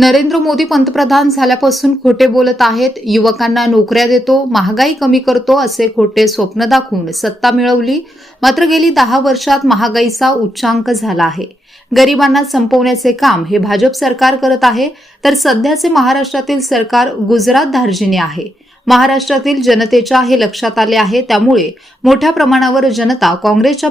नरेंद्र मोदी पंतप्रधान झाल्यापासून खोटे बोलत आहेत युवकांना नोकऱ्या देतो महागाई कमी करतो असे खोटे स्वप्न दाखवून सत्ता मिळवली. मात्र गेली दहा वर्षात महागाईचा उच्चांक झाला आहे. गरिबांना संपवण्याचे काम हे भाजप सरकार करत आहे तर सध्याचे महाराष्ट्रातील सरकार गुजरात धार्जिने आहे. महाराष्ट्रातील जनतेच्या हे लक्षात आले आहे. त्यामुळे मोठ्या प्रमाणावर जनता काँग्रेसच्या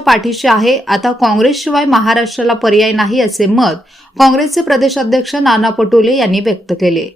पाठीशी आहे. आता काँग्रेसशिवाय महाराष्ट्राला पर्याय नाही असे मत काँग्रेसचे प्रदेशाध्यक्ष नाना पटोले यांनी व्यक्त केले.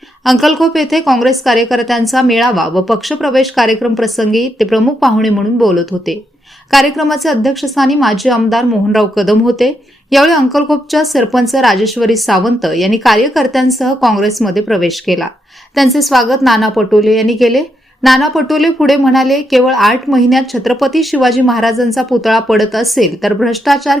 अंकलखोप येथे काँग्रेस कार्यकर्त्यांचा मेळावा व पक्षप्रवेश कार्यक्रम प्रसंगी ते प्रमुख पाहुणे म्हणून बोलत होते. कार्यक्रमाचे अध्यक्षस्थानी माजी आमदार मोहनराव कदम होते. यावेळी अंकलकोपच्या सरपंच राजेश्वरी सावंत यांनी कार्यकर्त्यांसह काँग्रेसमध्ये प्रवेश केला. त्यांचे स्वागत नाना पटोले यांनी केले. नाना पटोले पुढे म्हणाले केवळ आठ महिन्यात छत्रपती शिवाजी महाराजांचा पुतळा पडत असेल तर भ्रष्टाचार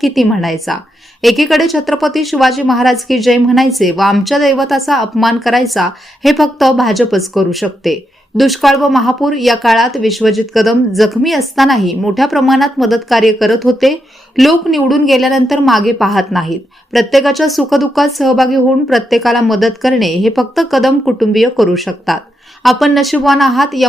किती म्हणायचा? एकीकडे छत्रपती शिवाजी महाराज की जय म्हणायचे व आमच्या दैवताचा अपमान करायचा हे फक्त भाजपच करू शकते. दुष्काळ व महापूर या काळात विश्वजित कदम जखमी असतानाही मोठ्या प्रमाणात मदत कार्य करत होते. लोक निवडून गेल्यानंतर मागे पाहत नाहीत. प्रत्येकाच्या सुखदुःखात सहभागी होऊन प्रत्येकाला मदत करणे हे फक्त कदम कुटुंबीय करू शकतात. आपण नशिबवान आहात या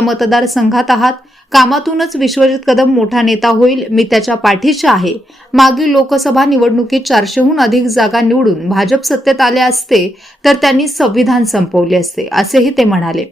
मतदारसंघात आहात. कामातूनच विश्वजित कदम मोठा नेता होईल मी त्याच्या पाठीशी आहे. मागील लोकसभा निवडणुकीत चारशेहून अधिक जागा निवडून भाजप सत्तेत आले असते तर त्यांनी संविधान संपवले असते असेही ते म्हणाले.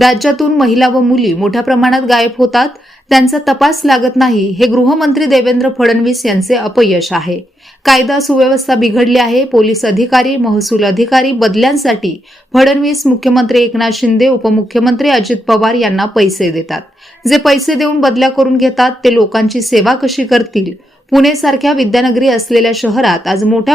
राज्यातून महिला व मुली मोठ्या प्रमाणात गायब होतात त्यांचा तपास लागत नाही हे गृहमंत्री देवेंद्र फडणवीस यांचे अपयश आहे. कायदा सुव्यवस्था बिघडली आहे पोलीस अधिकारी महसूल अधिकारी बदल्यांसाठी फडणवीस मुख्यमंत्री एकनाथ शिंदे उपमुख्यमंत्री अजित पवार यांना पैसे देतात. जे पैसे देऊन बदल्या करून घेतात ते लोकांची सेवा कशी करतील? पुणे सारख्या विद्यानगरी असलेल्या शहरात आज मोठ्या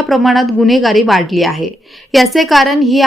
प्रमाणात गुन्हेगारी वाढली आहे. याचे कारण ही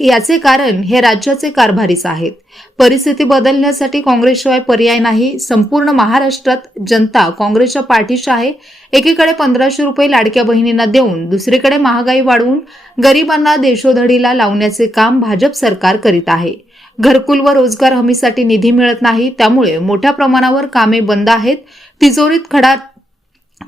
याचे कारण हे राज्याचे कारभारीच आहेत. परिस्थिती बदलण्यासाठी काँग्रेसशिवाय पर्याय नाही. संपूर्ण महाराष्ट्रात जनता काँग्रेसच्या पाठीशी आहे. एकीकडे पंधराशे रुपये लाडक्या बहिणींना देऊन दुसरीकडे महागाई वाढवून गरिबांना देशोधडीला लावण्याचे काम भाजप सरकार करीत आहे. घरकुल व रोजगार हमीसाठी निधी मिळत नाही. त्यामुळे मोठ्या प्रमाणावर कामे बंद आहेत. तिजोरीत खडा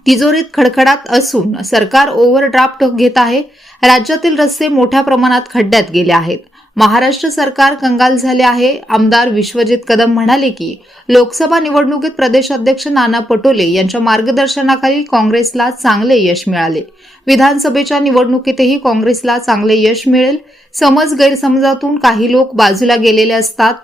तिजोरीत खडखडात असून सरकार ओव्हरड्राफ्ट घेत आहे. राज्यातील रस्ते मोठ्या प्रमाणात खड्ड्यात गेले आहेत. महाराष्ट्र सरकार कंगाल झाले आहे. आमदार विश्वजित कदम म्हणाले की लोकसभा निवडणुकीत प्रदेशाध्यक्ष नाना पटोले यांच्या मार्गदर्शनाखाली काँग्रेसला चांगले यश मिळाले. विधानसभेच्या निवडणुकीतही काँग्रेसला चांगले यश मिळेल. समज गैरसमजातून काही लोक बाजूला गेलेले असतात.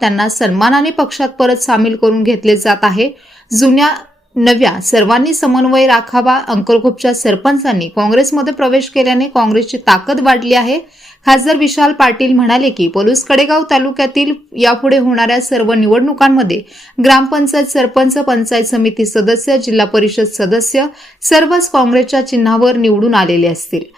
त्यांना सन्मानाने पक्षात परत सामील करून घेतले जात आहे. जुन्या नव्या सर्वांनी समन्वय राखावा अंकलखोपच्या सरपंचांनी काँग्रेसमध्ये प्रवेश केल्याने काँग्रेसची ताकद वाढली आहे. खासदार विशाल पाटील म्हणाले की पलूस कडेगाव तालुक्यातील यापुढे होणाऱ्या सर्व निवडणुकांमध्ये ग्रामपंचायत सरपंच पंचायत समिती सदस्य जिल्हा परिषद सदस्य सर्वच काँग्रेसच्या चिन्हावर निवडून आलेले असतील.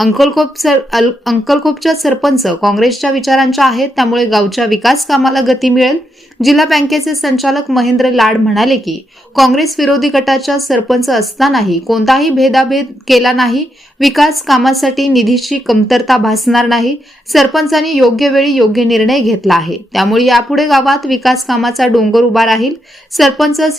अंकलखोप सर अल- अंकलखोपच्या सरपंच काँग्रेसच्या विचारांच्या आहेत त्यामुळे गावच्या विकास कामाला गती मिळेल. जिल्हा बँकेचे संचालक महेंद्र लाड म्हणाले की काँग्रेस विरोधी गटाच्या सरपंच असतानाही कोणताही भेदाभेद केला नाही. विकास कामासाठी निधीची कमतरता भासणार नाही. सरपंचांनी योग्य वेळी योग्य निर्णय घेतला आहे. त्यामुळे यापुढे गावात विकास कामाचा डोंगर उभा राहील. सरपंच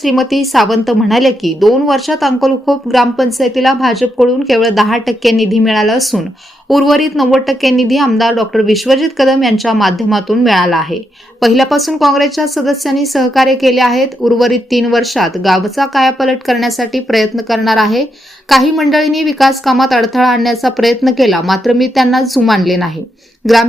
श्रीमती सावंत म्हणाले की दोन वर्षात अंकलखोप ग्रामपंचायतीला भाजपकडून केवळ दहा टक्के निधी मिळाला असून उर्वरित नव्वद टक्के निधी आमदार डॉक्टर विश्वजित कदम यांच्या माध्यमातून मिळाला आहे. पहिल्यापासून काँग्रेसच्या सदस्यांनी सहकार्य केले आहेत. उर्वरित तीन वर्षात गावचा कायापलट करण्यासाठी प्रयत्न करणार आहे. काही मंडळींनी विकास कामात अडथळा आणण्याचा प्रयत्न केला मात्र मी त्यांना जुमानले नाही. ग्राम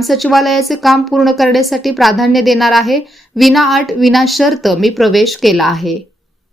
सचिवालयाचे काम पूर्ण करण्यासाठी प्राधान्य देणार आहे. विना अट विना शर्त मी प्रवेश केला आहे.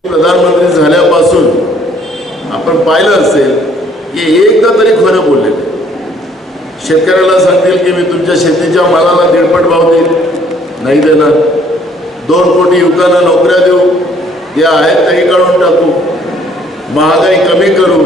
प्रधानमंत्री झाल्यापासून आपण पाहिलं असेल की एकदा तरी खरं बोललेलं शेतकऱ्याला सांगतील की मी तुमच्या शेतीच्या मालाला दीडपट भाव देईल नाही देणार. दोन कोटी युवकांना नोकऱ्या देऊ. जे आहेत त्याही काढून टाकू. महागाई कमी करू.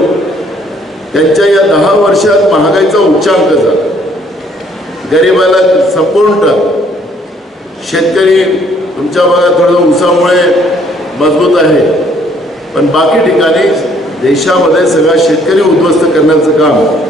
त्यांच्या या दहा वर्षात महागाईचा उच्चांक झाला. गरिबाला संपूर्ण टाक. शेतकरी तुमच्या भागात थोडं उसामुळे मजबूत आहे. पण बाकी ठिकाणी देशामध्ये सगळा शेतकरी उद्ध्वस्त करण्याचं काम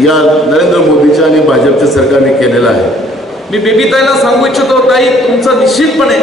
या नरेंद्र मोदीच्या आणि भाजपच्या सरकारने केलेला आहे. मी बेबीताईला सांगू इच्छितो ताई तुमचा निश्चितपणे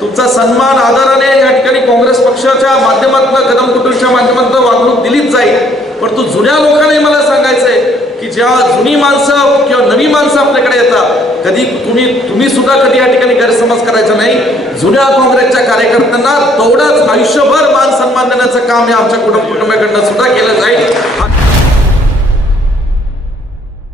तुमचा सन्मान आदराने या ठिकाणी काँग्रेस पक्षाच्या माध्यमातून कदम कुटुंबच्या माध्यमातून वागणूक दिलीच जाईल. पण तू जुन्या लोकांनाही मला सांगायचंय की ज्या जुनी माणसं किंवा नवी माणसं आपल्याकडे येतात कधी तुम्ही तुम्ही सुद्धा कधी या ठिकाणी गैरसमज करायचा नाही. जुन्या काँग्रेसच्या कार्यकर्त्यांना तेवढंच आयुष्यभर मान सन्मान देण्याचं काम हे आमच्या कुटुंब कुटुंबाकडनं सुद्धा केलं जाईल.